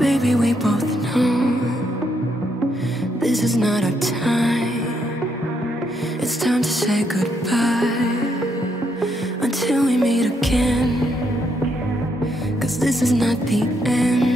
Baby, we both know this is not our time. It's time to say goodbye until we meet again. Cause this is not the end.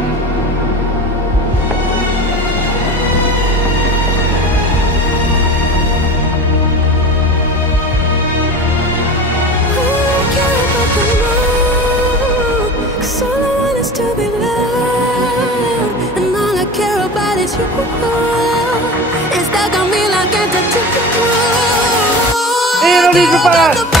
Di 们